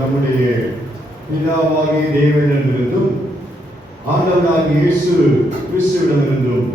நம்முடைய பிதாவாகிய தேவனிடமிருந்தும் ஆண்டவராகிய இயேசு கிறிஸ்துவிடமிருந்தும்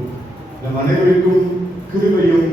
நம் அனைவருக்கும் கிருபையும்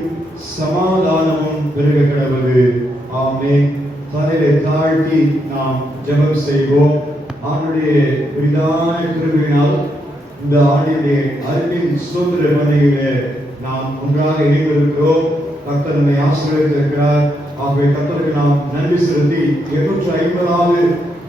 சமாதானமும் பெருக கிடவது ஆமே தலையை தாழ்த்தி நாம் ஜெபம் செய்வோம். ஆண்டுடைய பிரிதான கிருபையினால் இந்த ஆண்டினுடைய அறிவின் சுதந்திர பணியிலே நாம் ஒன்றாக இணைந்திருக்கிறோம். பக்தர் நம்மை ஆசீர்வதித்திருக்கிறார். ஆகவே கத்தருக்கு நாம் நன்றி செலுத்தி இருநூற்றி ஐம்பதாவது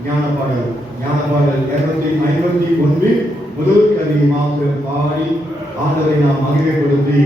ஞான பாடல் ஞான பாடல் இருநூத்தி ஐம்பத்தி ஒன்று முதல் கவி மாத்திரம் பாடி ஆண்டவரை நாம் மகிமைப்படுத்தி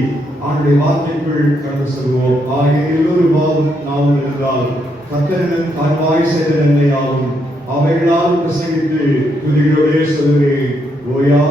ஆண்டுடைய வார்த்தைக்குள் கடந்து செல்வோம். ஆகிய எல்லோரு பாவம் நாம் இருந்தால் கத்தரின் தாழ்வாய் செய்த நன்மையாகும். அவைகளால் பிரசங்கித்து துதிகளோடே சொல்லுவேன். ஓயா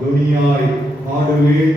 துணியாய் பாடுவேன்.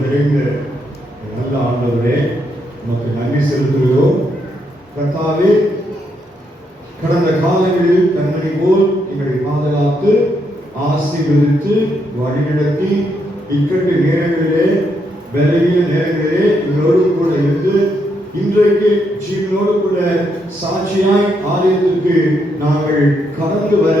சாட்சியாய் ஆலயத்திற்கு நாங்கள் கடந்து வர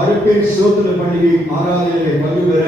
அறுப்பின் சோதனை பண்டிகை ஆராதனை பங்கு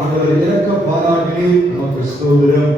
ஆண்டவர் இறக்க பாராட்டி நமக்கு ஸ்தோத்திரம்.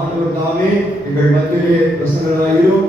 ஆண்டவர் தாமே எங்கள் மத்தியிலே பிரசன்னராயிரும்.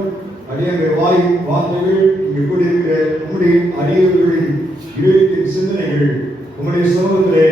அடியங்கள் வாய் வார்த்தைகள் இங்கு கூடியிருக்கிற உம்முடைய அடியவர்களின் இதயத்தின் சிந்தனைகள் உம்முடைய சமூகத்திலே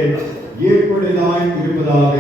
ஏற்படுதாய் இருப்பதாக.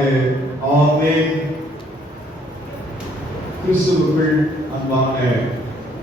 ஆமே கிறிஸ்துவுக்குள் அன்பான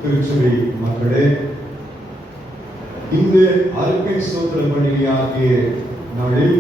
திருச்சபை மக்களே இந்த அல்பை சோதர பண்டிகையாகிய நாளில்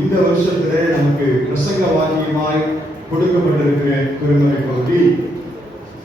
இந்த வருஷத்திலே நமக்கு பிரசங்க வாக்கியமாய் கொடுக்கப்பட்டிருக்கிற திருமறை பகுதி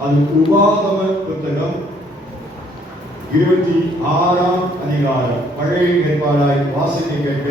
அது உபாகம புத்தகம் இருபத்தி ஆறாம் அதிகாரம். பழைய ஏற்பாடாய் வாசனை கேட்க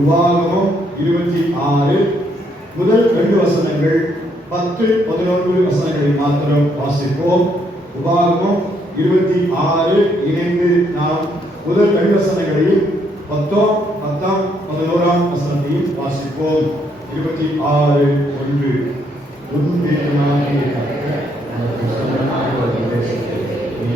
உபாகமம் இருபத்தி ஆறு முதல் ரெண்டு வசனங்கள் பத்து பதினொன்று வசனங்களை மாத்திரம் வாசிப்போம். உபாகமம் இருபத்தி ஆறு இணைந்து நாம் முதல் கைவசனங்களையும் பத்தோம் பத்தாம் பதினோராம் வசனத்தையும் வாசிப்போம். இருபத்தி ஆறு ஒன்று. உன் தேவனாகிய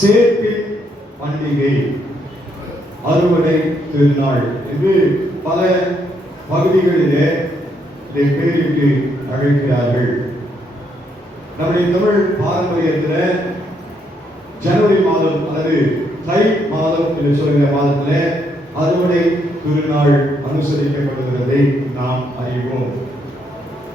সে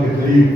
நமக்கு தெரியும்.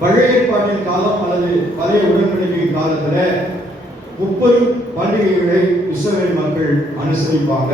பழைய ஏற்பாட்டின் காலம் அல்லது பழைய உடன்படிக்கையின் காலத்தில் முப்பது பண்டிகைகளை இஸ்ரேல் மக்கள் அனுசரிப்பாங்க.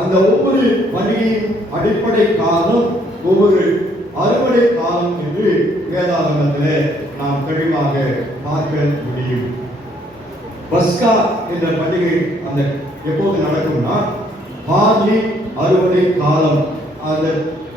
அந்த ஒவ்வொரு பண்டிகையின் அடிப்படை காலம் ஒவ்வொரு அறுவடை காலம் என்று வேதாகமத்தில் நாம் தெளிவாக பார்க்க முடியும். பஸ்கா என்ற பண்டிகை அந்த எப்போது நடக்கும்னா பார்லி அறுவடை காலம் அந்த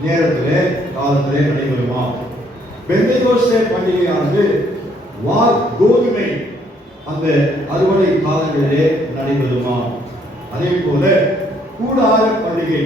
நேரத்தில் காலத்திலே நடைபெறுமா? பெந்தைகோஸ்தே பண்டிகையானது வார் கோதுமை அந்த அறுவடை காலங்களிலே நடைபெறுமா? அதே போல கூடார பண்டிகை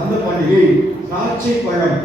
அந்த பண்டிகை திராட்சை பழம்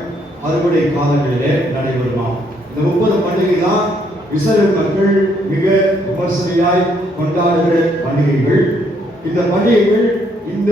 அறுவடை காலங்களிலே நடைபெறுமா? இந்த முப்பது பண்டிகை தான் இஸ்ரேல் மக்கள் மிக விமர்சனையாய் கொண்டாடுகிற பண்டிகைகள். இந்த பண்டிகைகள் இந்த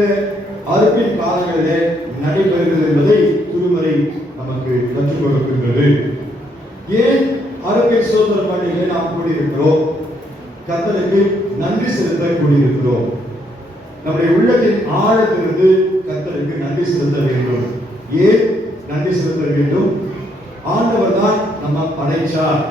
அறுப்பின் காலங்களிலே நடைபெறுகிறது என்பதை திருமறை நமக்கு கற்றுக் கொடுக்கின்றது. ஏன் அறுப்பின் சுதந்திர பண்டிகையை நாம் கூடியிருக்கிறோம் கத்தருக்கு நன்றி செலுத்த கூடியிருக்கிறோம் நம்முடைய உள்ளத்தின் ஆழத்திலிருந்து கத்தருக்கு நன்றி செலுத்த வேண்டும். ஏன் நன்றி செலுத்த வேண்டும்? ஆண்டவர் தான் நம்ம படைச்சார்.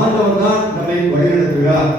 ஆண்டவர் தான் நம்மை வழிநடத்துகிறார்.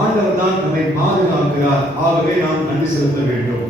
ஆண்டவர் தான் நம்மை பாதுகாக்கிறார். ஆகவே நாம் நன்றி செலுத்த வேண்டும்.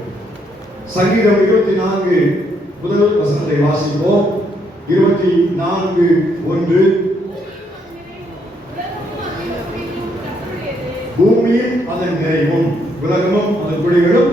சங்கீதம் இருபத்தி நான்கு முதல் வசனத்தை வாசிப்போம். இருபத்தி நான்கு ஒன்று. பூமியும் அதன் நிறைவும் உலகமும் அதன் குடிகளும்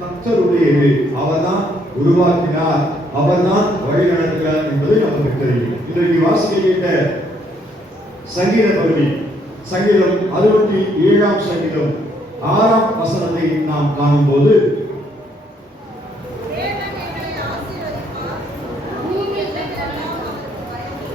கர்த்தருடையது. அவர்தான் உருவாக்கினார். அவர்தான் வழி நடத்தினார் என்பது நமக்கு தெரியும். இன்றைக்கு வாசிக்கிட்ட சங்கீத பகுதி சங்கீதம் அறுபத்தி ஏழாம் சங்கீதம் ஆறாம் வசனத்தை நாம் காணும்போது தேவன் எங்களை ஆசீர்வதிப்பார். பூமியில் எல்லாம் அவருக்கு பயந்து.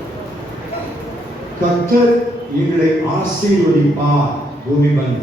கர்த்தர் எங்களை ஆசீர்வதிப்பார். பூமிமன்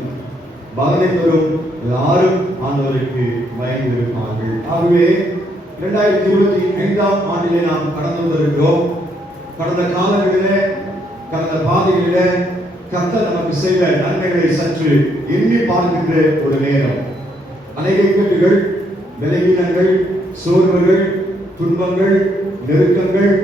பலனை பெறும் யாரும் ஆண்டவருக்கு பயந்திருப்பார்கள் ஆகவே இரண்டாயிரத்தி இருபத்தி ஐந்தாம் ஆண்டிலே நாம் கடந்து வந்திருக்கிறோம் கடந்த காலங்களிலே கடந்த பாதைகளிலே கர்த்தர் நமக்கு செய்த நன்மைகளை சற்று எண்ணி பார்க்கின்ற ஒரு நேரம். அநேக இக்கட்டுகள் விலகினங்கள் சோர்வுகள் துன்பங்கள் நெருக்கங்கள்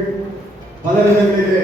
பல விதங்களிலே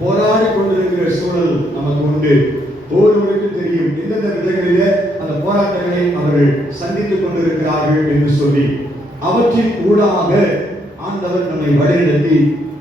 போராடி கொண்டிருக்கிற சூழல் நமக்கு உண்டு. ஒவ்வொருவருக்கு தெரியும். எந்தெந்த விதங்களிலே அந்த போராட்டங்களை அவர்கள் சந்தித்துக் கொண்டிருக்கிறார்கள் என்று சொல்லி அவற்றின் ஊடாக ஆண்டவர் நம்மை வழிநடத்தி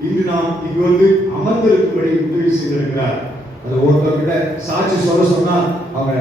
இன்று நாம் இங்கு வந்து அமர்ந்திருக்கும்படி உதவி செய்திருக்கிறார். அது ஒருத்தர்கிட்ட சாட்சி சொல்ல சொன்னா அவங்க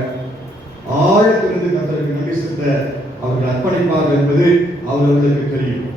ஆழத்திலிருந்து கத்தருக்கு நன்றி செலுத்த அவர்கள் அர்ப்பணிப்பார் என்பது அவர்களுக்கு தெரியும்.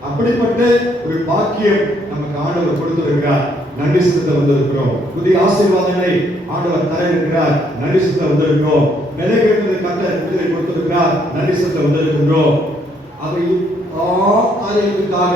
அப்படிப்பட்ட ஒரு பாக்கியம் நமக்கு ஆண்டவர் கொடுத்திருக்கிறார். நன்றி செலுத்த வந்திருக்கிறோம் புதிய ஆசீர்வாதங்களை ஆண்டவர் தர இருக்கிறார் நன்றி செலுத்த வந்திருக்கிறோம் நிலைக்கிறது கட்ட விடுதலை கொடுத்திருக்கிறார். நன்றி செலுத்த வந்திருக்கின்றோம் அவை காரியத்துக்காக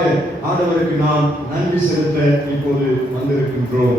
ஆண்டவருக்கு நாம் நன்றி செலுத்த இப்போது வந்திருக்கின்றோம்.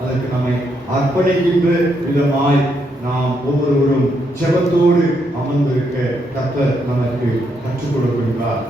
அதற்கு நம்மை அர்ப்பணிக்கின்ற விதமாய் நாம் ஒவ்வொருவரும் ஜெபத்தோடு அமர்ந்திருக்க கத்தர் நமக்கு கற்றுக் கொடுக்கின்றார்.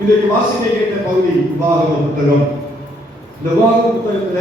இன்றைக்கு வாசிக்க கேட்ட பகுதி விவாகம புத்தகம். இந்த விவாகம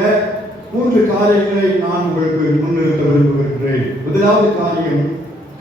மூன்று காரியங்களை நான் உங்களுக்கு முன்னிறுத்த விரும்புகின்றேன். முதலாவது காரியம்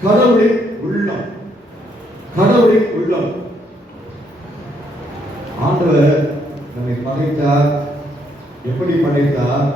கடவுளின் உள்ளம். கடவுளின் உள்ளம். ஆண்டவர் நம்மை படைத்தார். எப்படி படைத்தார்?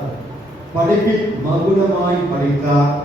படைப்பில் மகுடமாய் படைத்தார்.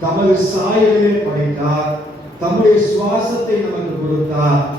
தமது சாயலிலே படைத்தார். தம்முடைய சுவாசத்தை நமக்கு கொடுத்தார்.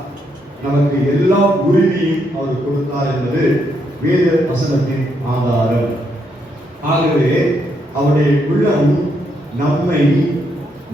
நமக்கு எல்லா உரிமையும் அவர் கொடுத்தார் என்பது வேத வசனத்தின் ஆதாரம். ஆகவே அவருடைய உள்ளம் நம்மை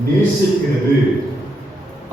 நேசிக்கிறது.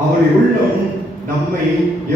அவருடைய உள்ளம் நம்மை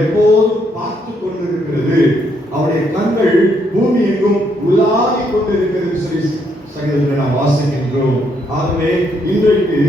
எப்போதும் பார்த்து கொண்டிருக்கிறது. அவருடைய கண்கள் பூமி எங்கும் உலாவி கொண்டிருக்கிறது சொல்லி சங்கீதத்தில் நாம் வாசிக்கின்றோம். ஆகவே இன்றைக்கு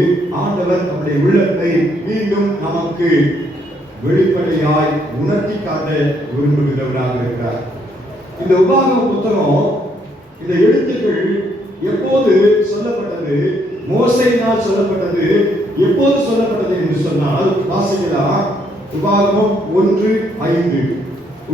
ஆண்டவர் நம்முடைய உள்ளத்தை மீண்டும் நமக்கு வெளிப்படையாய் உணர்த்தி காட்ட விரும்புகிறவராக இருக்கிறார். இந்த உபாகம புத்தகம் இந்த எழுத்துக்கள் எப்போது சொல்லப்பட்டது? மோசையினால் சொல்லப்பட்டது. எப்போது சொல்லப்பட்டது என்று சொன்னால் வாசிக்கலாம் உபாகமம் ஒன்று ஐந்து.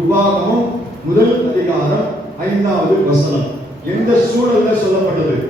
உபாகமம் முதல் அதிகாரம் ஐந்தாவது வசனம். எந்த சூழல்ல சொல்லப்பட்டது?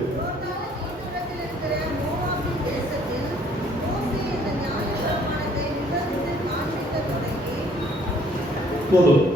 போதும்.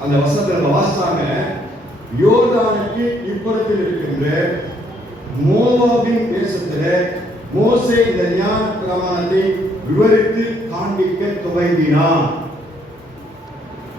அந்த வசனத்தை வாசித்தாங்க யோர்தானுக்கு இப்புறத்தில் இருக்கின்ற மோவாபின் தேசத்துல மோசே இந்த ஞான பிரமாணத்தை விவரித்து காண்பிக்க துவங்கினான்.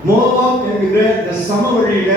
மோவாப் என்கிற இந்த சமவெளியில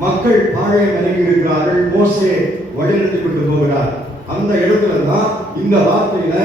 மக்கள் பாழைய இறங்கி இருக்கிறார்கள். மோசே வழிநடத்தி கொண்டு போகிறார். அந்த இடத்துல தான் இந்த வார்த்தையில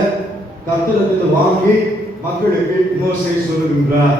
கர்த்தரத்தில் வாங்கி மக்களுக்கு மோசை சொல்லுகின்றார்.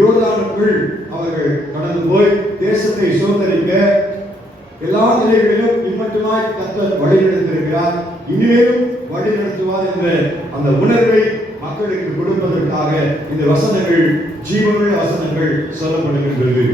யோதானுக்குள் அவர்கள் கடந்து போய் தேசத்தை சுதந்திரிக்க எல்லா நிலைகளிலும் இம்மட்டுமாய் கர்த்தர் வழிநடத்திருக்கிறார் இனிமேலும் வழிநடத்துவார் என்ற அந்த உணர்வை மக்களுக்கு கொடுப்பதற்காக இந்த வசனங்கள் ஜீவனுள்ள வசனங்கள் சொல்லப்படுகின்றது.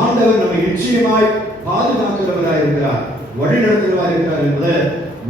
ஆண்டவர் நம்மை நிச்சயமாய் பாதுகாக்கிறவராய் இருக்கிறார் வழிநடத்துகிறவராய் இருக்கிறார் என்ற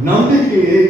நம்பிக்கையை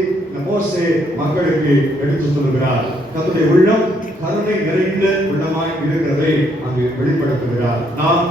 மோசே மக்களுக்கு எடுத்து சொல்லுகிறார். தன்னுடைய உள்ளம் கருணை நிறைந்த உள்ளமாய் இருக்கிறதை அங்கு வெளிப்படுத்துகிறார். நாம்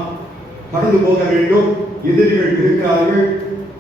கடந்து போக வேண்டும் எதிரிகள் இருக்கிறார்கள்.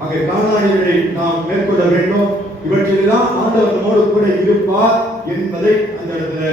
அங்கே காணாளிகளை நாம் மேற்கொள்ள வேண்டும். இவற்றிலெல்லாம் ஆண்டவர் நம்மோடு கூட இருப்பார் என்பதை அந்த இடத்துல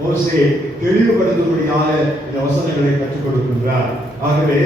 மோசே தெளிவுபடுத்தும்படியாக இந்த வசனங்களை கற்றுக் கொடுக்கின்றார். ஆகவே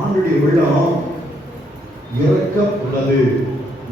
ஆண்டுடைய உள்ளம் இரக்கம் உள்ளது.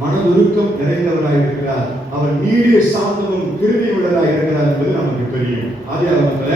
மனதுருக்கம் நிறைந்தவராய் இருக்கிறார் அவர் நீடிய சாந்தமும் கிருமி உள்ளவராய் இருக்கிறார் என்பது நமக்கு தெரியும். ஆதியாகமத்துல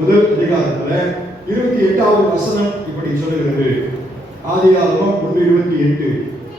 முதல் அதிகாரத்துல இருபத்தி எட்டாவது வசனம் இப்படி சொல்லுகிறது. ஆதியாகமம் ஒன்று இருபத்தி எட்டு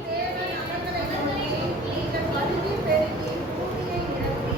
தேவன் அவர்களை நோக்கி, நீங்கள் பலுகி பெருகி, பூமியை நிரப்பி,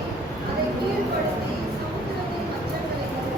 அதை கீழ்ப்படுத்தி, சமுத்திரத்தின் மச்சங்களையும்,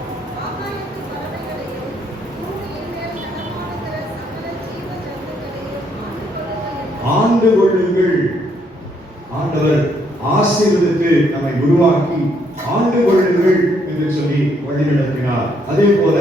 ஆகாயத்து பறவைகளையும், பூமியின் மேல் நடமாடுகிற சகல ஜீவ ஜந்துக்களையும் ஆண்டு கொள்ளுங்கள் என்று ஆண்டு கொள்ளுங்கள் ஆண்டவர் ஆசீர்வதித்து நம்மை உருவாக்கி ஆண்டு கொள்ளுங்கள் என்று சொல்லி வழிநடத்தினார் அதே போல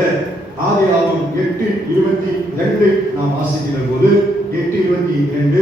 ஆதியாகமம் எட்டு இருபத்தி ரெண்டு நாம் வாசிக்கிற போது எட்டு இருபத்தி ரெண்டு பூமியிலுள்ள நாளளவும் விதைப்பும் அறுப்பும், சீதளவும் உஷ்ணமும், கோடைக்காலமும் மாரிக்காலமும், பகலும் இரவும் ஒழிவதில்லை போது எட்டு இருபத்தி ரெண்டு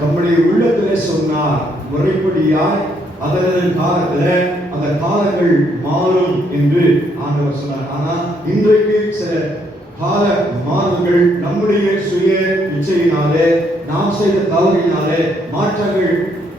நம்முடைய உள்ளத்துல சொன்னார் முறைப்படியாய் அதன் காலத்துல அந்த காலங்கள் மாறும் என்று ஆண்டவர் சொன்னார். ஆனா இன்றைக்கு சில கால மாறுதல்கள் நம்முடைய சுய இச்சையினாலே நாம் செய்த தவறினாலே மாற்றங்கள்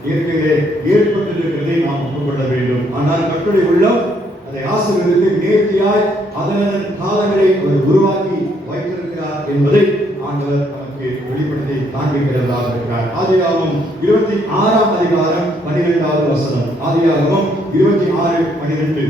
இயற்கையிலே ஏற்பட்டிருக்கிறதை நாம் ஒப்புக்கொள்ள வேண்டும். ஆனால் கட்டுரை உள்ளம் அதை ஆசிரியருக்கு நேர்த்தியாய் அதன் காலங்களை உருவாக்கி வைத்திருக்கிறார் என்பதை ஆண்டவர் நமக்கு வெளிப்படுத்தி காண்பிக்கிறதாக இருக்கிறார். ஆதியாகவும் இருபத்தி ஆறாம் அதிகாரம் பனிரெண்டாவது வசனம். ஆதியாகவும் இருபத்தி ஆறு பன்னிரெண்டு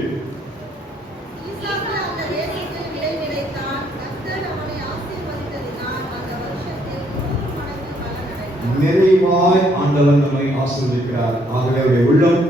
ஈசாக்கு அந்த தேசத்தில் விதை விதைத்தான். கர்த்தர் அவனை ஆசீர்வதித்ததினால் அந்த வருஷத்தில் நூறு மடங்கு பலனடைந்தான். நிறைவாய் ஆண்டவர் நம்மை ஆசீர்வதிக்கிறார். ஆகவே அவருடைய உள்ளம்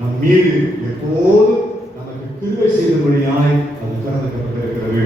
நம் மீது எப்போதும் நமக்கு கிருவை செய்தபடியாய் அது திறந்துக்கப்பட்டிருக்கிறது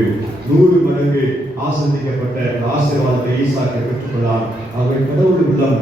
நூறு மடங்கு ஆசிர்வதிக்கப்பட்ட ஆசீர்வாதத்தை ஈசாக்கை பெற்றுக்கொள்ளார் அவருடைய கடவுள் உள்ளம்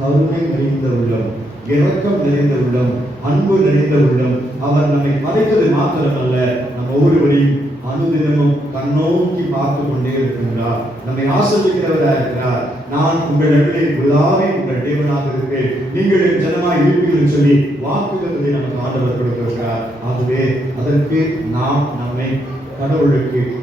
கருணை நிறைந்த உள்ளம் இரக்கம் நிறைந்த உள்ளம் அன்பு நிறைந்த உள்ளம் அவர் நம்மை படைத்தது மாத்திரமல்ல நம் ஒவ்வொருவரையும் அனுதினமும் கண்ணோக்கி பார்த்து கொண்டே இருக்கின்றார். நம்மை ஆசிர்வதிக்கிறவராக இருக்கிறார். நான் உங்கள் நடுவில் உள்ளாவே உங்கள் தேவனாக இருப்பேன். நீங்கள் என் ஜனமாக இருப்பீர்கள் சொல்லி வாக்குகளை நமக்கு ஆண்டவர் கொடுக்கிறார் ஆகவே அதற்கு நாம் நம்மை கடவுளுக்கு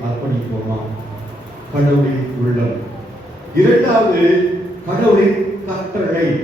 அர்ப்பணிப்போமா? கடவுளின் உள்ளம். இரண்டாவது கடவுளின் கட்டளை.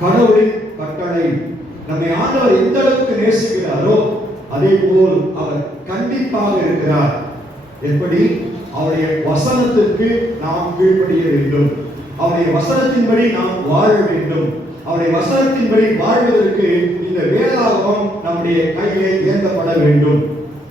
கடவுளின் கட்டளை. நம்மை ஆண்டவர் எந்த அளவுக்கு நேசிக்கிறாரோ அதே போல் அவர் கண்டிப்பாக இருக்கிறார். எப்படி? அவருடைய வசனத்திற்கு நாம் கீழ்ப்படிய வேண்டும். அவருடைய வசனத்தின்படி நாம் வாழ வேண்டும். அவருடைய வசனத்தின்படி வாழ்வதற்கு இந்த வேதாகமம் நம்முடைய கையிலே ஏந்தப்பட வேண்டும்.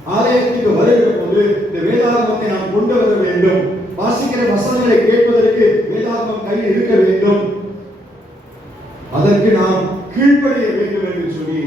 ஆலயத்துக்கு வருகிற போது இந்த வேதாகமத்தை நாம் கொண்டு வர வேண்டும். வாசிக்கிற வசனங்களை கேட்பதற்கு வேதாகமம் கையில் இருக்க வேண்டும். அதற்கு நாம் கீழ்ப்படிய வேண்டும் என்று சொல்லி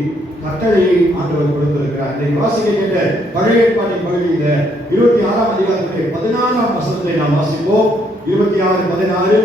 கட்டளையை ஆண்டவர் கொடுத்திருக்கிறார். இன்றைக்கு வாசிக்க கேட்ட பழைய ஏற்பாட்டின் பகுதியில இருபத்தி ஆறாம் அதிகாரத்திலே பதினாறாம் வசனத்தை நாம் வாசிப்போம். இருபத்தி ஆறு பதினாறு.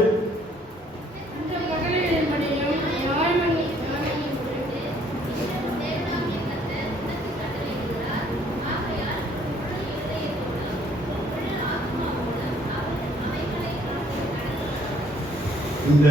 இந்த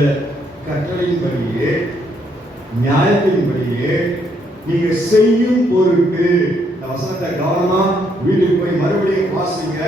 கட்டளையின்படியே நியாயத்தின்படியே நீங்க செய்யும் பொருட்டு இந்த வசனத்தை கவனமா வீட்டுக்கு போய் மறுபடியும் வாசிங்க.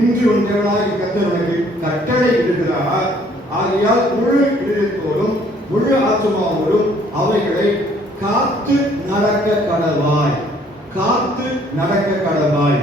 இன்று உன் தேவனாகிய உனக்கு கட்டளை இடுகிறார். ஆகையால் முழு இதயத்தோடும் முழு ஆத்மாவோடும் அவைகளை காத்து நடக்க கடவாய். காத்து நடக்க கடவாய்.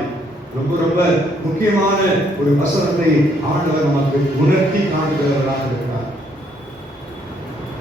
ரொம்ப ரொம்ப முக்கியமான ஒரு வசனத்தை ஆண்டவர் நமக்கு உணர்த்தி காண்கிறவராக இருக்கிறார்.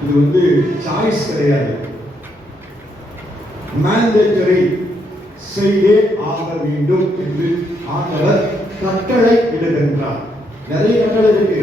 இது வந்து சாய்ஸ் கிடையாது. மேண்டேட்டரி செய்தே ஆக வேண்டும் என்று ஆண்டவர் கட்டளை இடுகின்றார். நிறைய கட்டளை இருக்கு.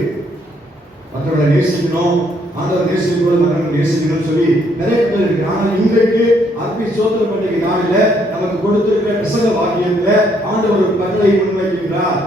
மற்றவர்களை நேசிக்கணும். ஆண்டவர் நேசிக்கும் போது மற்றவர்கள் நேசிக்கணும்னு சொல்லி நிறைய கட்டளை இருக்கு. ஆனால் இன்றைக்கு அற்பி சோத்திர பண்டிகை நாளில் நமக்கு கொடுத்திருக்கிற பிரசங்க வாக்கியத்தில் ஆண்டவர் ஒரு கட்டளை முன்வைக்கின்றார்.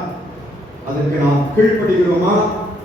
அதற்கு நாம் கீழ்ப்படுகிறோமா?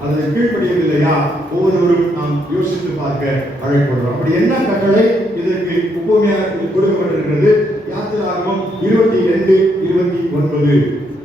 அதற்கு கீழ்ப்படியவில்லையா? ஒவ்வொருவரும் நாம் யோசித்து பார்க்க அழைப்படுறோம் அப்படி என்ன கட்டளை? இதற்கு உபமையாக கொடுக்கப்பட்டிருக்கிறது. யாத்திராகமம் இருபத்தி ரெண்டு இருபத்தி ஒன்பது.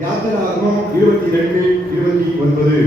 யாத்திராகமம் இருபத்தி ரெண்டு இருபத்தி ஒன்பது.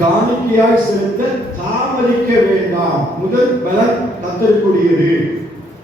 காணிக்கையாய் செலுத்த தாமதிக்க வேண்டாம். முதல் பலன் கத்தருக்குரியது.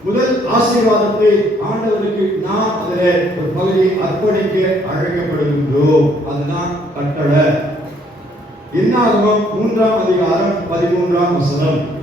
முதல் ஆசீர்வாதத்தை ஆண்டவருக்கு நாம் அதில் ஒரு பகுதியை அர்ப்பணிக்க அழைக்கப்படுகின்றோம். அதுதான் கட்டளை. என்னாகும்? மூன்றாம் அதிகாரம் பதிமூன்றாம் வசனம்.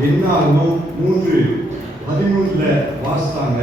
என்னாகும்? மூன்று பதிமூன்றுல வாசித்தாங்க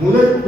முதல்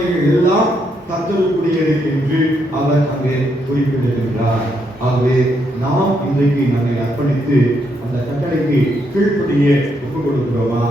வார்த்தைகள் எல்லாம் கத்தருக்குரியது என்று அவர் அங்கே குறிப்பிட்டிருக்கிறார் ஆகவே நாம் இன்றைக்கு நம்மை அர்ப்பணித்து அந்த கட்டளைக்கு கீழ்ப்படிய ஒப்புக் கொடுக்கிறோமா?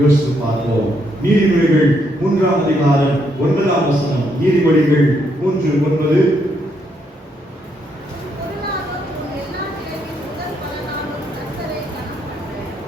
யோசித்து பார்ப்போம். நீதிபதிகள் மூன்றாம் அதிகாரம் ஒன்பதாம் வசனம். நீதிபதிகள் மூன்று ஒன்பது.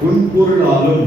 உன் பொருளாலும்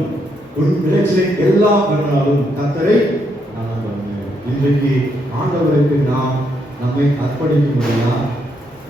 உன் விளைச்சலின் எல்லா பலனாலும் கத்தரை இன்றைக்கு ஆண்டவருக்கு நாம் நம்மை அர்ப்பணிக்க முடியுமா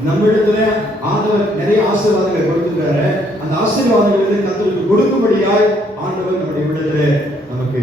நம்மிடத்துல ஆண்டவர் நிறைய ஆசீர்வாதங்களை கொடுத்துருக்காரு. அந்த ஆசீர்வாதங்களை கத்தலுக்கு கத்தருக்கு கொடுக்கும்படியாய் ஆண்டவர் நம்முடைய விடத்துல நமக்கு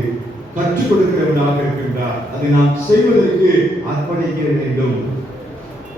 கற்றுக் கொடுக்கிறவனாக இருக்கின்றார். அதை நாம் செய்வதற்கு அர்ப்பணிக்க வேண்டும்.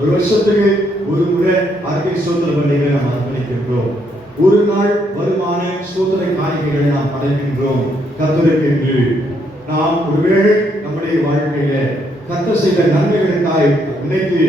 ஒரு வருஷத்துக்கு ஒரு முறை அறிக்கை சோதனை பண்டிகைகளை நாம் அர்ப்பணிக்கின்றோம். ஒரு நாள் வருமான சோதனை காணிக்கைகளை நாம் படைக்கின்றோம். கத்தருக்கு என்று. நாம் ஒருவேளை நம்முடைய வாழ்க்கையில கத்த செய்த நன்மைகளுக்காய் நினைத்து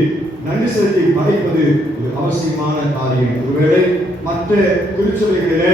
நன்றி செலுத்தி மறைப்பது ஒரு அவசியமான காரியம். ஒருவேளை மற்ற திருச்சபைகளிலே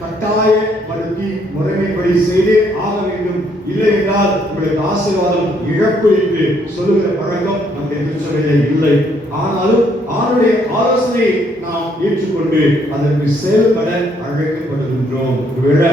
கட்டாயப்படுத்தி முறைமைப்படி செய்தே ஆக வேண்டும். இல்லை என்றால் உங்களுக்கு ஆசீர்வாதம் இழப்பு என்று சொல்லுகிற பழக்கம் நம்முடைய திருச்சபையிலே இல்லை. ஆனாலும் ஆணுடைய ஆலோசனை நாம் ஏற்றுக்கொண்டு அதற்கு செயல்பட அழைக்கப்படுகின்றோம். ஒருவேளை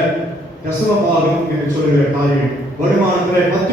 தசமபாகம் என்று சொல்லுகிற காரியம் வருமான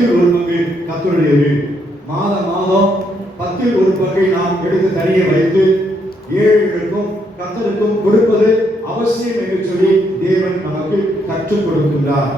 பத்தில் ஒரு பங்கு கத்தருடையது. மாத மாதம் பத்தில் ஒரு பங்கை நாம் எடுத்து தனியே வைத்து ஏழைகளுக்கும் கத்தருக்கும் கொடுப்பது அவசியம் என்று சொல்லி தேவன் நமக்கு கற்றுக் கொடுக்கின்றார்.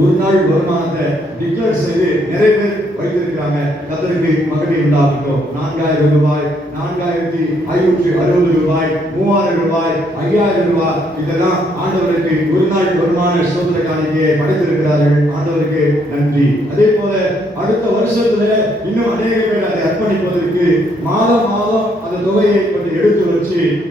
ஒரு நாள் வருமானத்தை டிக்ளேர் செய்து நிறைய பேர் வைத்திருக்கிறாங்க. கத்தருக்கு மகடி உண்டாகட்டும். நான்காயிரம் ரூபாய் நான்காயிரத்தி ஐநூற்றி அறுபது ரூபாய் மூவாயிரம் ரூபாய் ஐயாயிரம் ரூபாய் இதெல்லாம் ஆண்டவருக்கு ஒரு நாள் வருமான சோதனை காணிக்கையை படைத்திருக்கிறார்கள். ஆண்டவருக்கு நன்றி. அதே போல அடுத்த வருஷத்துல இன்னும் அநேக பேர் அதை அர்ப்பணிப்பதற்கு மாதம் மாதம் அந்த தொகையை கொஞ்சம் எடுத்து வச்சு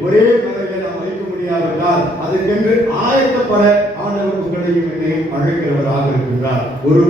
ஒரே கதையில நாம் வைக்க முடியாவிட்டால் அதற்கென்று ஆயத்தப்பட ஆண்டவர் உங்களையும் என்னையும் அழைக்கிறவராக இருக்கின்றார். ஒரு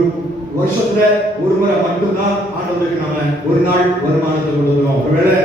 வருஷத்துல ஒரு முறை மட்டும்தான் ஆண்டவருக்கு நாம ஒரு நாள் வருமானத்தை கொடுக்கிறோம். ஒருவேளை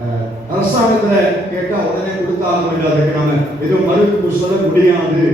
அரசாங்கத்தில் கேட்டால் உடனே கொடுத்தாலும் இல்லை அதுக்கு நாம எதுவும் மறுப்பு சொல்ல முடியாது.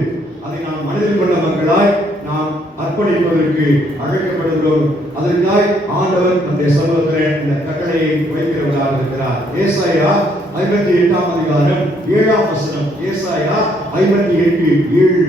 அதை நாம் மனதில் கொண்ட மக்களாய் நாம் அர்ப்பணிப்பதற்கு அழைக்கப்படுகிறோம். அதற்காய் ஆண்டவர் அந்த சமூகத்தில் இந்த கட்டளையை வைக்கிறவராக இருக்கிறார். ஏசாயா ஐம்பத்தி எட்டாம் அதிகாரம் ஏழாம் வசனம். ஏசாயா ஐம்பத்தி எட்டு ஏழு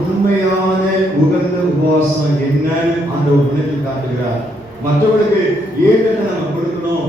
உண்மையான உகந்த உபவாசம் என்னன்னு ஆண்டவர் நினைத்து காட்டுகிறார் மற்றவர்களுக்கு ஏன் நம்ம கொடுக்கணும்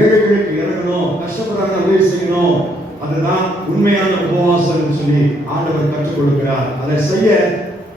ஏழைகளுக்கு இறங்கணும் கஷ்டப்படுறாங்க உதவி செய்யணும். அதுதான் உண்மையான உபவாசம் சொல்லி ஆண்டவர் கற்றுக் கொடுக்கிறார் அதை செய்ய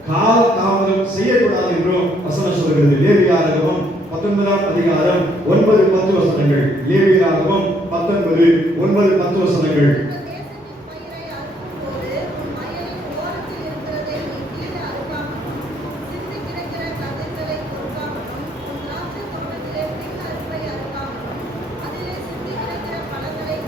கால தாமதம் செய்யக்கூடாது என்றும் வசனம் சொல்கிறது. லேவியாரகம் பத்தொன்பதாம் அதிகாரம் ஒன்பது பத்து வசனங்கள். லேவியாரகம் பத்தொன்பது ஒன்பது பத்து வசனங்கள் உன் தேசத்தின் பயிரை அறுக்கும்போது உன் வயலின் ஓரத்தில் இருக்கிறதை நீ கீழே அறுக்காமலும் சிந்தி கிடக்கிற கதிர்களை பொறுக்காமலும் உன் திராட்சை தோட்டத்திலே பின் அறுப்பை அறுக்காமலும் அதிலே சிந்தி கிடக்கிற பழங்களை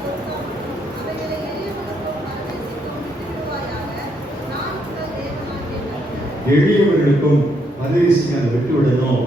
பொறுக்காமலும் அவைகளை எளியவனுக்கும் பரதேசிக்கும் விட்டுவிடுவாயாக நான் உங்கள் தேவனாகிய கர்த்தர். எளியவர்களுக்கும் பரதேசிக்கு அதை விட்டு விடணும்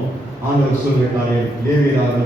ஆண்டவர் சொல்லிட்டாரே லேவியராக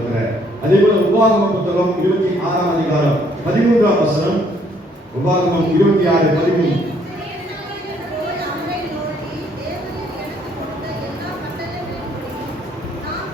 அதே போல உபாகம புத்தகம் இருபத்தி ஆறாம் அதிகாரம் பதிமூன்றாம் வசனம். உபாகமம் இருபத்தி ஆறு பதிமூணு. நான்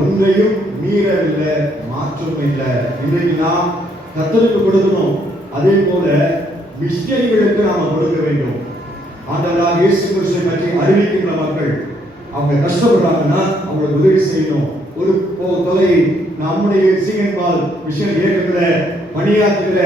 ஒன்றையும் ஒன்றையும் மீறவில்லை மாற்றம் இல்லை இன்றைக்கு நாம் கத்தருக்கு கொடுக்கணும். அதே போல மிஷினரிகளுக்கு நாம கொடுக்க வேண்டும். ஆண்டவராக இயேசு கிறிஸ்துவை பற்றி அறிவி மக்கள் அவங்க கஷ்டப்படுறாங்கன்னா அவங்களுக்கு உதவி செய்யணும் ஒரு போ- தொகையை நம்முடைய சீகன்பால் மிஷன் இயக்கத்துல பணியாற்றுகிற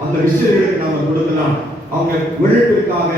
அந்த மிஷனரிகளுக்கு நாம கொடுக்கலாம் அவங்க உழைப்பிற்காக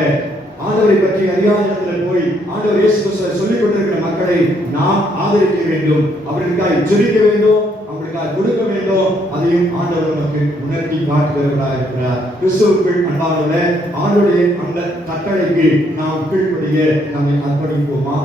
ஆண்டவரை பற்றி அறியாத இடத்துல போய் ஆண்டவர் இயேசு கிறிஸ்துவை சொல்லிக் கொண்டிருக்கிற மக்களை நாம் ஆதரிக்க வேண்டும் அவர்களுக்காக ஜெபிக்க வேண்டும் அவர்களுக்காக கொடுக்க வேண்டும் அதையும் ஆண்டவர் நமக்கு உணர்த்தி காட்டுகிறவராக இருக்கிறார். கிறிஸ்துவுக்குள் அன்பானவர்களே ஆண்டுடைய அந்த கட்டளைக்கு நாம் கீழ்ப்படிய நம்மை அர்ப்பணிப்போமா?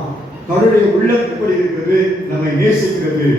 கடவுளுடைய உள்ளம் எப்படி இருக்கிறது? நம்மை நேசிக்கிறது.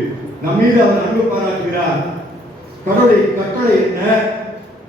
நம்மீது அவர் அன்பு பாராட்டுகிறார். கடவுளுடைய கட்டளை என்ன?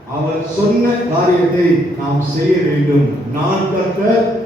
அவர் சொன்ன காரியத்தை நாம் செய்ய வேண்டும். நான் கத்த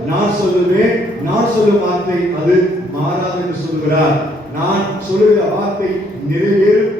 நான் சொல்லுவேன் நான் சொல்லும் வார்த்தை அது மாறாது என்று சொல்கிறார் நான் சொல்லுகிற வார்த்தை நிறைவேறும்.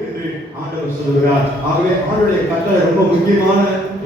என்று சொல்கிறார். ஆகவே ஆண்டுடைய கட்டளை ரொம்ப முக்கியமான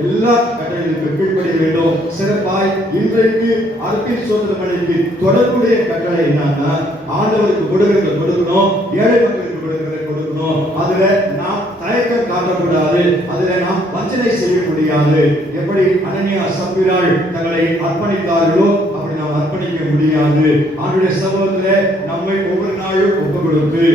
எல்லா கட்டளைகளுக்கு கீழ்ப்படிய வேண்டும். சிறப்பாய் இன்றைக்கு அரசியல் சுதந்திர பணிக்கு தொடர்புடைய கட்டளை என்னன்னா ஆண்டவருக்கு கொடுக்கிறத கொடுக்கணும் ஏழை மக்களுக்கு கொடுக்கிறத கொடுக்கணும். அதுல நாம் தயக்கம் காட்டக்கூடாது அதுல நாம் வஞ்சனை செய்ய முடியாது. எப்படி அனன்யா சம்பிராள் தங்களை அர்ப்பணித்தார்களோ அப்படி நாம் அர்ப்பணிக்க முடியாது. ஆண்டுடைய சமூகத்துல நம்மை ஒவ்வொரு நாளும் ஒப்பு கொடுத்து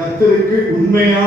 கத்தருக்கு உண்மையா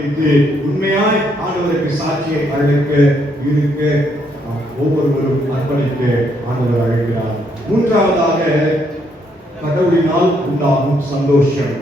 நம்மை உண்மையாய் ஆண்டவருக்கு சாட்சியை அழைக்க இருக்க ஒவ்வொருவரும் அர்ப்பணிக்க ஆண்டவர் அழைக்கிறார். மூன்றாவதாக கடவுளினால் உண்டாகும் சந்தோஷம்.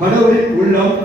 கடவுளின் உள்ளம்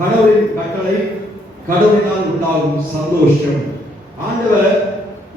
கடவுளின் கட்டளை கடவுளினால் உண்டாகும் சந்தோஷம். ஆண்டவர்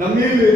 நம்மீது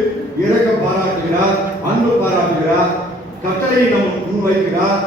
இறக்க பாராட்டுகிறார் அன்பு பாராட்டுகிறார் கட்டளை நம் முன்வைக்கிறார்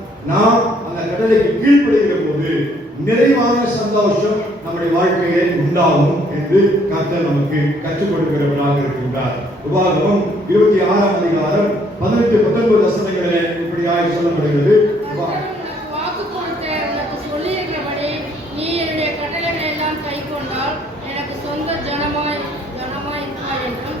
நாம் அந்த கட்டளைக்கு கீழ்ப்படுகிற போது நிறைவான சந்தோஷம் நம்முடைய வாழ்க்கையிலே உண்டாகும் என்று கர்த்தர் நமக்கு கற்றுக் கொடுக்கிறவராக இருக்கின்றார். உபாகமம் இருபத்தி ஆறாம் அதிகாரம் பதினெட்டு பத்தொன்பது வசனங்களிலே இப்படியாக சொல்லப்படுகிறது உபா- கர்த்தர் உனக்கு வாக்கு கொடுத்த உனக்கு சொல்லியிருக்கிறபடி நீ என்னுடைய கட்டளைகளை எல்லாம் கைக்கொண்டால் எனக்கு சொந்த ஜனமாய் ஜனமாய் இருப்பாய் என்றும்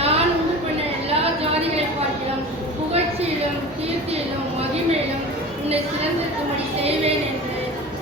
நான் உண்டு பண்ண எல்லா ஜாதிகளை பார்க்கிலும் புகழ்ச்சியிலும் கீர்த்தியிலும் மகிமையிலும் உன்னை சிறந்திருக்கும்படி செய்வேன் என்று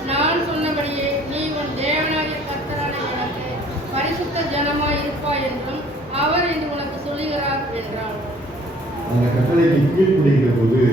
நான் சொன்னபடியே நீ உன் தேவனாகிய கர்த்தரான எனக்கு பரிசுத்த ஜனமாய் இருப்பாய் என்றும் அவர் என்று உனக்கு சொல்லுகிறார் என்றார் அந்த கட்டளைக்கு கீழ்ப்படுகிற போது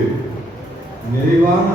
நிறைவான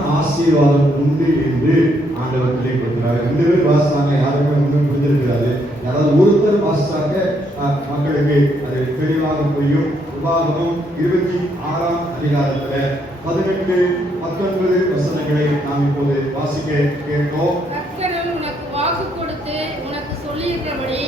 ஆசீர்வாதம் உண்டு என்று ஆண்டவர் தெளிவுபடுத்துகிறார் ரெண்டு பேர் வாசித்தாங்க யாருமே ஒன்றும் புரிஞ்சிருக்கிறாரு யாராவது ஒருத்தர் வாசித்தாங்க மக்களுக்கு அது தெளிவாக புரியும். உபாகமம் இருபத்தி ஆறாம் அதிகாரத்துல பதினெட்டு பத்தொன்பது வசனங்களை நாம் இப்போது வாசிக்க கேட்போம். உனக்கு வாக்கு கொடுத்து உனக்கு சொல்லியிருக்கிறபடி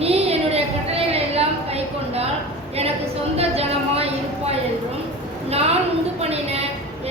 நீ என்னுடைய கட்டளைகளை எல்லாம் கைக்கொண்டால் எனக்கு சொந்த ஜனமா இருப்பாய் என்றும் நான் உண்டு பண்ணின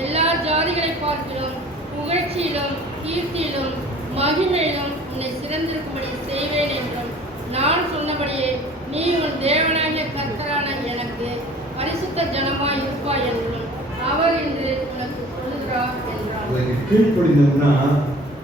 எல்லா ஜாதிகளை பார்க்கிறோம் புகழ்ச்சியிலும் கீர்த்தியிலும் மகிமையிலும் உன்னை சிறந்திருக்கும்படி செய்வேன் என்றும் நான் சொன்னபடியே நீ உன் தேவனாகிய கர்த்தரான எனக்கு பரிசுத்த ஜனமாய் இருப்பாய் என்றும் அவர் என்று உனக்கு சொல்லுகிறார் என்றார். அதற்கு கீழ்ப்படிந்தோம்னா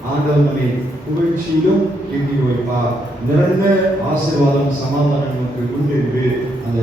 ஆண்டவர் நம்மை புகழ்ச்சியிலும் எண்ணி வைப்பார். நிறந்த ஆசீர்வாதம் சமாதானம் நமக்கு உண்டு என்று அந்த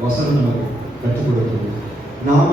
வசனம் நமக்கு கற்றுக் கொடுக்கிறது நாம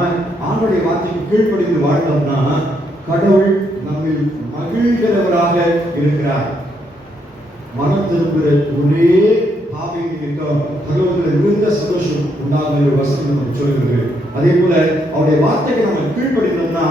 ஆண்டுடைய வார்த்தைக்கு கீழ்ப்படிந்து வாழ்ந்தோம்னா கடவுள் நம்மில் மகிழ்கிறவராக இருக்கிறார். மனம் திரும்புகிற ஒரே பாவியின் நிமித்தம் மிகுந்த சந்தோஷம் உண்டாகிற வசனம் நமக்கு சொல்கிறது. அதே போல அவருடைய வார்த்தைக்கு நம்ம கீழ்ப்படினோம்னா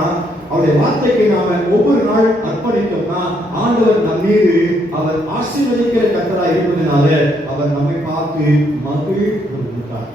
அவருடைய வார்த்தைக்கு நாம ஒவ்வொரு நாள் அர்ப்பணித்தோம்னா ஆண்டவர் நம் மீது அவர் ஆசீர்வதிக்கிற கத்தராக இருப்பதனால அவர் நம்மை பார்த்து மகிழ்ந்தார்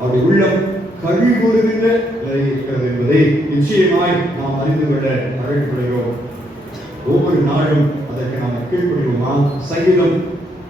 அவருடைய உள்ளம் கழி கூறுகின்ற நிலை இருக்கிறது என்பதை நிச்சயமாய் நாம் அறிந்து கொள்ள அழைக்கப்படுகிறோம் ஒவ்வொரு நாளும் அதற்கு நாம் கீழ்ப்படிவோமா? சங்கீதம்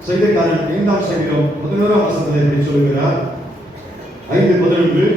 சங்கீதக்காரன் ஐந்தாம் சங்கீதம் பதினோராம் வசனத்தை எப்படி சொல்கிறார் ஐந்து பதினொன்று.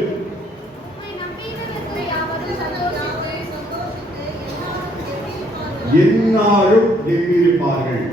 எந்நாளும் எங்கியிருப்பார்கள்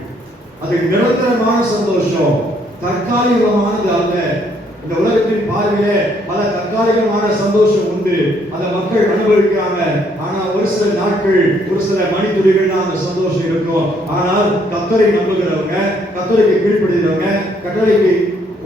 அது நிரந்தரமான சந்தோஷம். தற்காலிகமானது அல்ல. இந்த உலகத்தின் பார்வையில பல தற்காலிகமான சந்தோஷம் உண்டு. அதை மக்கள் அனுபவிக்கிறாங்க ஆனா ஒரு சில நாட்கள் ஒரு சில மணித்துளிகள் அந்த சந்தோஷம் இருக்கும். ஆனால் கத்தரை நம்புகிறவங்க கத்தரைக்கு கீழ்ப்படுகிறவங்க கட்டளைக்கு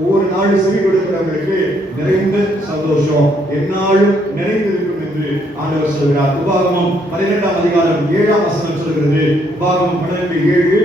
ஒவ்வொரு நாளும் செவி கொடுக்கிறவங்களுக்கு நிறைந்த சந்தோஷம். எந்நாளும் நிறைந்திருக்கும் என்று ஆண்டவர் சொல்கிறார். உபாகமம் பன்னிரெண்டாம் அதிகாரம் ஏழாம் வசனம் சொல்கிறது. உபாகமம் பன்னிரெண்டு ஏழு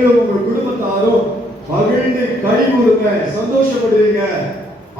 நீங்களும் உங்கள் குடும்பத்தாரும் மகிழ்ந்து கை கொடுங்க சந்தோஷப்படுவீங்க.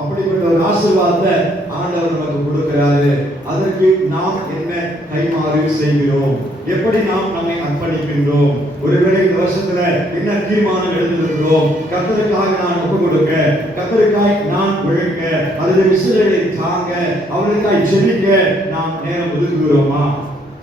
அப்படிப்பட்ட ஒரு ஆசீர்வாதத்தை ஆண்டவர் நமக்கு கொடுக்கிறாரு. அதற்கு நாம் என்ன கைமாறு செய்கிறோம்? எப்படி நாம் நம்மை அர்ப்பணிக்கின்றோம்? ஒருவேளை இந்த வருஷத்துல என்ன தீர்மானம் எழுந்திருக்கிறோம் கத்தருக்காக நான் ஒப்பு கொடுக்க கத்தருக்காய் நான் உழைக்க அல்லது விசிலரை தாங்க அவருக்காய் ஜெபிக்க நாம் நேரம் ஒதுக்குகிறோமா?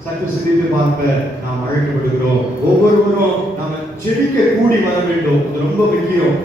சற்று சிந்தித்து பார்க்க நாம் அழைக்கப்படுகிறோம். ஒவ்வொருவரும் நாம ஜெபிக்க கூடி வர வேண்டும். அது ரொம்ப முக்கியம்.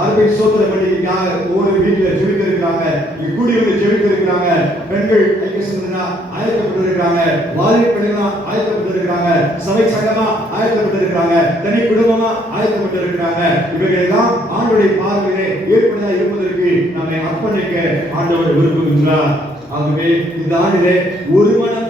அருமை சோதனை பண்ணிக்காக ஒவ்வொரு வீட்டுல ஜெபிக்க இருக்கிறாங்க இங்க கூடி வந்து ஜெபிக்க இருக்கிறாங்க பெண்கள் ஐக்கிய சிந்தனா ஆயத்தப்பட்டு இருக்கிறாங்க வாலிப பெண்களா ஆயத்தப்பட்டு இருக்கிறாங்க சபை சங்கமா ஆயத்தப்பட்டு இருக்கிறாங்க தனி குடும்பமா ஆயத்தப்பட்டு இருக்கிறாங்க இவைகள் எல்லாம் ஆண்டுடைய பார்வையிலே ஏற்படையா இருப்பதற்கு நம்மை அர்ப்பணிக்க ஆண்டவர் விரும்புகின்றார். ஆகவே இந்த ஆண்டிலே ஒரு மனம்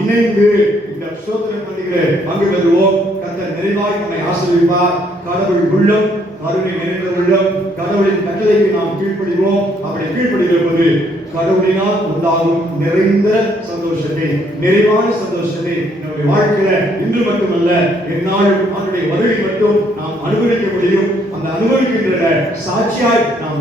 இணைந்து இந்த சோதனை பண்டிகையிலே பங்கு பெறுவோம் கர்த்தர் நிறைவாய் நம்மை ஆசீர்வதிப்பார் கடவுள் உள்ளம் கருணை நிறைந்த உள்ளம் கடவுளின் கட்டளைக்கு நாம் கீழ்ப்படிவோம் அப்படி கீழ்ப்படுகிற போது கடவுளினால் உண்டாகும் நிறைந்த சந்தோஷத்தை நிறைவான சந்தோஷத்தை நம்முடைய வாழ்க்கையில இன்று மட்டுமல்ல எந்நாளும் அவனுடைய வருகை மட்டும் நாம் அனுபவிக்க முடியும். அந்த அனுபவிக்கின்ற சாட்சியாய் நாம்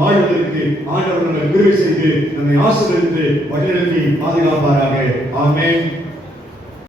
வாழ்வதற்கு ஆண்டவர் நம்மை விரும்பி செய்து நம்மை ஆசிரியர்